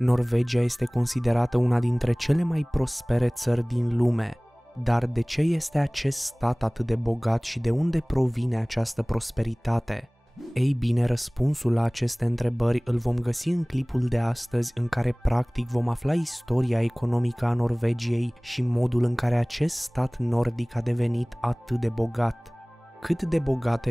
Norvegia este considerată una dintre cele mai prospere țări din lume. Dar de ce este acest stat atât de bogat și de unde provine această prosperitate? Ei bine, răspunsul la aceste întrebări îl vom găsi în clipul de astăzi în care practic vom afla istoria economică a Norvegiei și modul în care acest stat nordic a devenit atât de bogat. Cât de bogată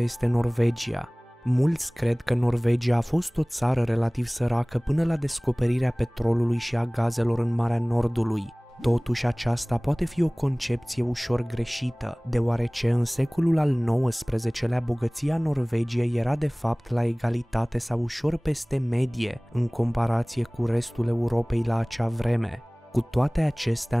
este Norvegia? Mulți cred că Norvegia a fost o țară relativ săracă până la descoperirea petrolului și a gazelor în Marea Nordului. Totuși aceasta poate fi o concepție ușor greșită, deoarece în secolul al XIX-lea bogăția Norvegiei era de fapt la egalitate sau ușor peste medie în comparație cu restul Europei la acea vreme. Cu toate acestea,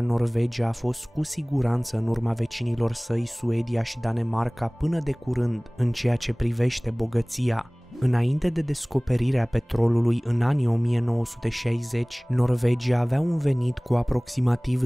Norvegia a fost cu siguranță în urma vecinilor săi Suedia și Danemarca până de curând în ceea ce privește bogăția. Înainte de descoperirea petrolului în anii 1960, Norvegia avea un venit cu aproximativ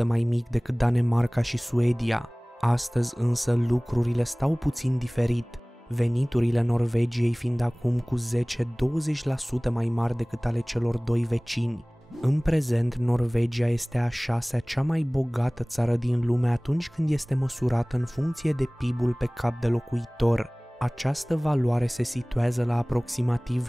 10-20% mai mic decât Danemarca și Suedia. Astăzi însă lucrurile stau puțin diferit, veniturile Norvegiei fiind acum cu 10-20% mai mari decât ale celor doi vecini. În prezent, Norvegia este a șasea cea mai bogată țară din lume atunci când este măsurată în funcție de PIB-ul pe cap de locuitor. Această valoare se situează la aproximativ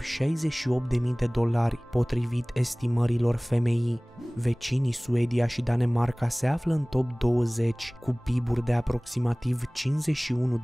68.000 de dolari, potrivit estimărilor FMI. Vecinii Suedia și Danemarca se află în top 20, cu PIB-uri de aproximativ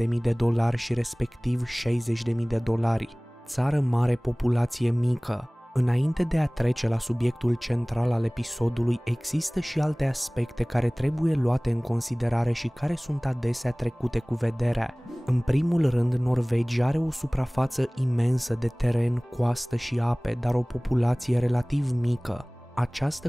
51.000 de dolari și respectiv 60.000 de dolari. Țară mare, populație mică, Înainte de a trece la subiectul central al episodului, există și alte aspecte care trebuie luate în considerare și care sunt adesea trecute cu vederea. În primul rând, Norvegia are o suprafață imensă de teren, coastă și ape, dar o populație relativ mică. Această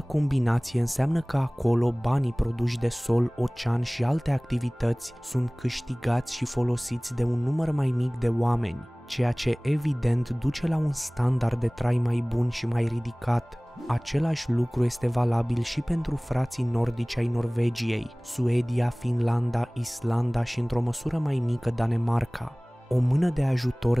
combinație înseamnă că acolo banii produși de sol, ocean și alte activități sunt câștigați și folosiți de un număr mai mic de oameni ceea ce evident duce la un standard de trai mai bun și mai ridicat. Același lucru este valabil și pentru frații nordici ai Norvegiei, Suedia, Finlanda, Islanda și într-o măsură mai mică Danemarca. O mână de ajutor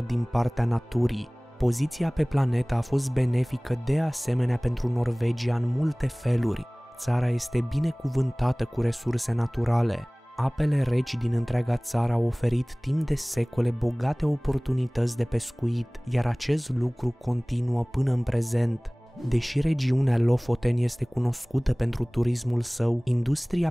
din partea naturii, Poziția pe planetă a fost benefică de asemenea pentru Norvegia în multe feluri. Țara este binecuvântată cu resurse naturale, Apele reci din întreaga țară au oferit timp de secole bogate oportunități de pescuit, iar acest lucru continuă până în prezent. Deși regiunea Lofoten este cunoscută pentru turismul său, industria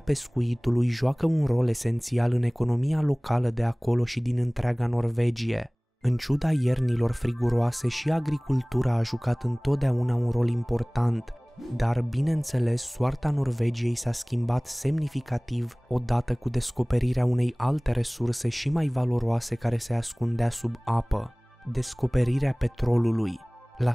pescuitului joacă un rol esențial în economia locală de acolo și din întreaga Norvegie. În ciuda iernilor friguroase și agricultura a jucat întotdeauna un rol important, dar, bineînțeles, soarta Norvegiei s-a schimbat semnificativ odată cu descoperirea unei alte resurse și mai valoroase care se ascundea sub apă, descoperirea petrolului. La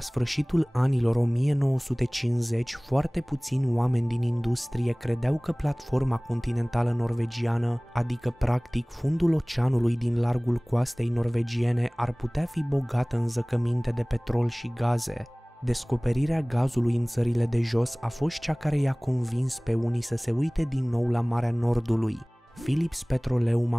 sfârșitul anilor 1950, foarte puțini oameni din industrie credeau că platforma continentală norvegiană, adică practic fundul oceanului din largul coastei norvegiene, ar putea fi bogată în zăcăminte de petrol și gaze, Descoperirea gazului în țările de jos a fost cea care i-a convins pe unii să se uite din nou la Marea Nordului. Philips Petroleum a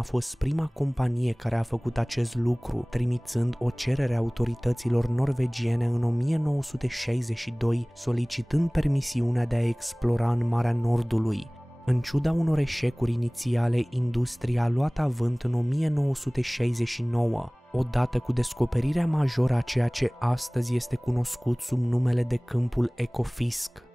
fost prima companie care a făcut acest lucru, trimițând o cerere autorităților norvegiene în 1962, solicitând permisiunea de a explora în Marea Nordului. În ciuda unor eșecuri inițiale, industria a luat avânt în 1969, odată cu descoperirea majoră a ceea ce astăzi este cunoscut sub numele de câmpul Ecofisc.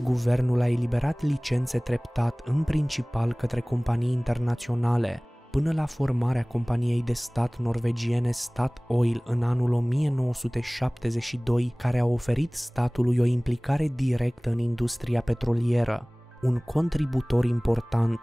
Guvernul a eliberat licențe treptat în principal către companii internaționale, până la formarea companiei de stat norvegiene Stat Oil în anul 1972, care a oferit statului o implicare directă în industria petrolieră, un contributor important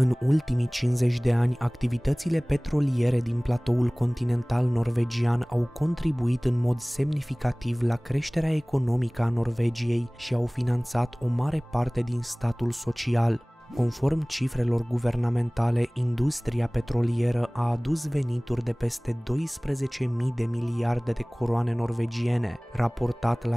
în ultimii 50 de ani, activitățile petroliere din platoul continental norvegian au contribuit în mod semnificativ la creșterea economică a Norvegiei și au finanțat o mare parte din statul social. Conform cifrelor guvernamentale, industria petrolieră a adus venituri de peste 12.000 de miliarde de coroane norvegiene, raportat la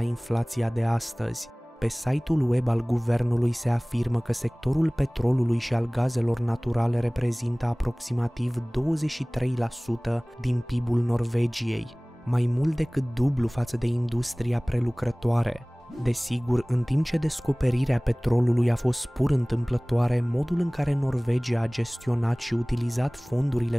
inflația de astăzi. Pe site-ul web al guvernului se afirmă că sectorul petrolului și al gazelor naturale reprezintă aproximativ 23% din PIB-ul Norvegiei, mai mult decât dublu față de industria prelucrătoare. Desigur, în timp ce descoperirea petrolului a fost pur întâmplătoare, modul în care Norvegia a gestionat și utilizat fondurile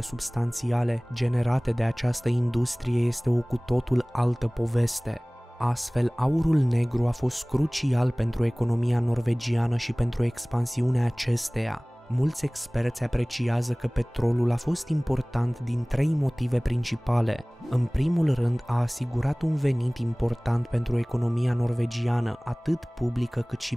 substanțiale generate de această industrie este o cu totul altă poveste. Astfel, aurul negru a fost crucial pentru economia norvegiană și pentru expansiunea acesteia. Mulți experți apreciază că petrolul a fost important din trei motive principale. În primul rând, a asigurat un venit important pentru economia norvegiană, atât publică cât și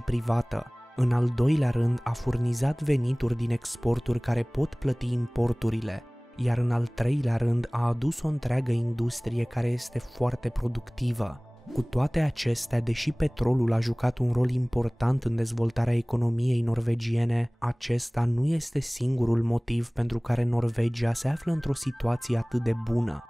privată. În al doilea rând, a furnizat venituri din exporturi care pot plăti importurile, iar în al treilea rând a adus o întreagă industrie care este foarte productivă. Cu toate acestea, deși petrolul a jucat un rol important în dezvoltarea economiei norvegiene, acesta nu este singurul motiv pentru care Norvegia se află într-o situație atât de bună.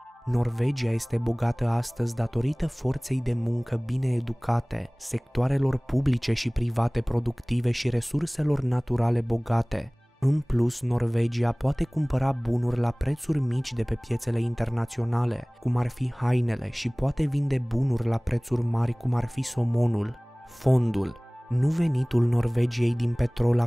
Norvegia este bogată astăzi datorită forței de muncă bine educate, sectoarelor publice și private productive și resurselor naturale bogate, în plus, Norvegia poate cumpăra bunuri la prețuri mici de pe piețele internaționale, cum ar fi hainele, și poate vinde bunuri la prețuri mari, cum ar fi somonul. Fondul nu venitul Norvegiei din petrol a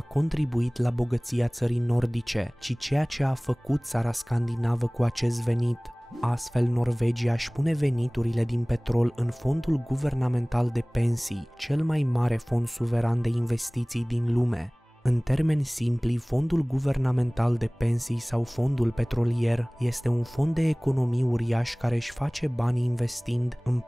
contribuit la bogăția țării nordice, ci ceea ce a făcut țara scandinavă cu acest venit. Astfel, Norvegia își pune veniturile din petrol în fondul guvernamental de pensii, cel mai mare fond suveran de investiții din lume, în termeni simpli, fondul guvernamental de pensii sau fondul petrolier este un fond de economii uriaș care își face bani investind în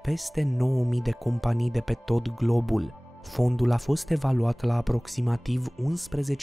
peste 9000 de companii de pe tot globul. Fondul a fost evaluat la aproximativ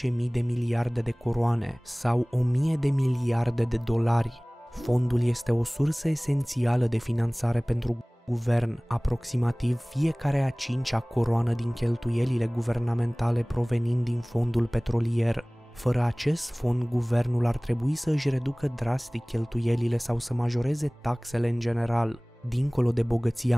11.000 de miliarde de coroane sau 1000 de miliarde de dolari. Fondul este o sursă esențială de finanțare pentru guvern, aproximativ fiecare a cincea coroană din cheltuielile guvernamentale provenind din fondul petrolier. Fără acest fond, guvernul ar trebui să își reducă drastic cheltuielile sau să majoreze taxele în general. Dincolo de bogăția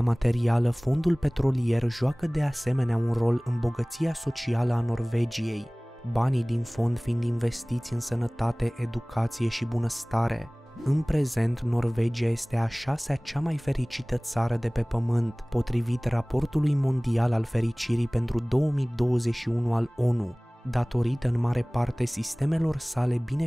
materială, fondul petrolier joacă de asemenea un rol în bogăția socială a Norvegiei, banii din fond fiind investiți în sănătate, educație și bunăstare. În prezent, Norvegia este a șasea cea mai fericită țară de pe pământ, potrivit raportului mondial al fericirii pentru 2021 al ONU, datorită în mare parte sistemelor sale bine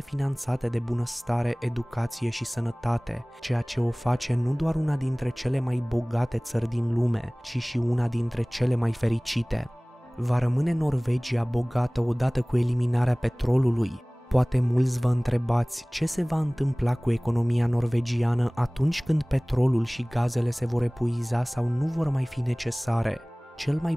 finanțate de bunăstare, educație și sănătate, ceea ce o face nu doar una dintre cele mai bogate țări din lume, ci și una dintre cele mai fericite. Va rămâne Norvegia bogată odată cu eliminarea petrolului, Poate mulți vă întrebați ce se va întâmpla cu economia norvegiană atunci când petrolul și gazele se vor epuiza sau nu vor mai fi necesare. Cel mai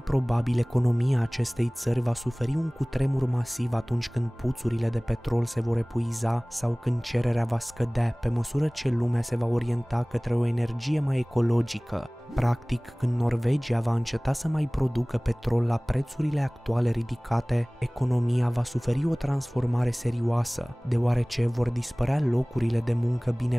probabil economia acestei țări va suferi un cutremur masiv atunci când puțurile de petrol se vor epuiza sau când cererea va scădea pe măsură ce lumea se va orienta către o energie mai ecologică, Practic, când Norvegia va înceta să mai producă petrol la prețurile actuale ridicate, economia va suferi o transformare serioasă, deoarece vor dispărea locurile de muncă bine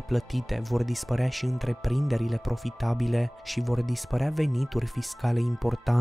plătite, vor dispărea și întreprinderile profitabile și vor dispărea venituri fiscale importante,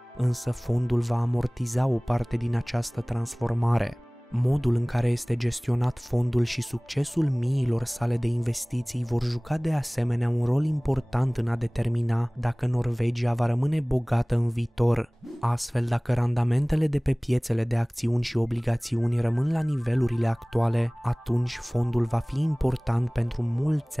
însă fondul va amortiza o parte din această transformare. Modul în care este gestionat fondul și succesul miilor sale de investiții vor juca de asemenea un rol important în a determina dacă Norvegia va rămâne bogată în viitor. Astfel, dacă randamentele de pe piețele de acțiuni și obligațiuni rămân la nivelurile actuale, atunci fondul va fi important pentru mulți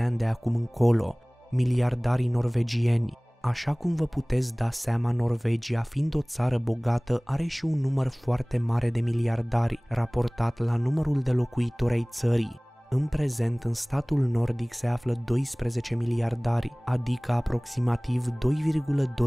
ani de acum încolo. Miliardarii norvegieni, Așa cum vă puteți da seama, Norvegia, fiind o țară bogată, are și un număr foarte mare de miliardari, raportat la numărul de locuitori ai țării. În prezent, în statul nordic se află 12 miliardari, adică aproximativ 2,2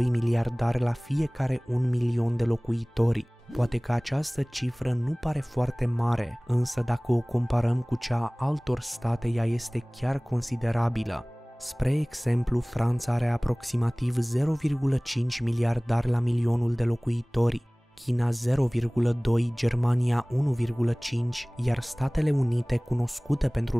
miliardari la fiecare un milion de locuitori. Poate că această cifră nu pare foarte mare, însă dacă o comparăm cu cea a altor state, ea este chiar considerabilă. Spre exemplu, Franța are aproximativ 0,5 miliardari la milionul de locuitori, China 0,2, Germania 1,5, iar Statele Unite, cunoscute pentru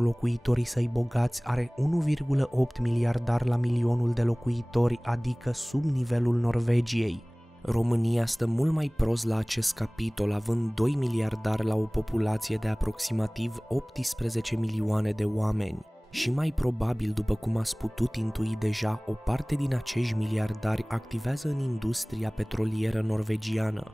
locuitorii săi bogați, are 1,8 miliardar la milionul de locuitori, adică sub nivelul Norvegiei. România stă mult mai prost la acest capitol, având 2 miliardari la o populație de aproximativ 18 milioane de oameni. Și mai probabil, după cum ați putut intui deja, o parte din acești miliardari activează în industria petrolieră norvegiană.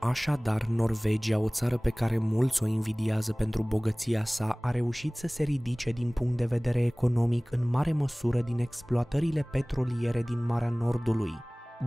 Așadar, Norvegia, o țară pe care mulți o invidiază pentru bogăția sa, a reușit să se ridice din punct de vedere economic în mare măsură din exploatările petroliere din Marea Nordului.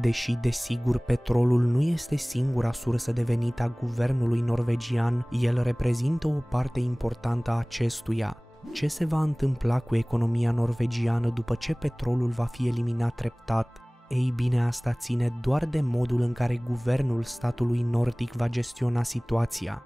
Deși, desigur, petrolul nu este singura sursă de venit a guvernului norvegian, el reprezintă o parte importantă a acestuia. Ce se va întâmpla cu economia norvegiană după ce petrolul va fi eliminat treptat? Ei bine, asta ține doar de modul în care guvernul statului nordic va gestiona situația.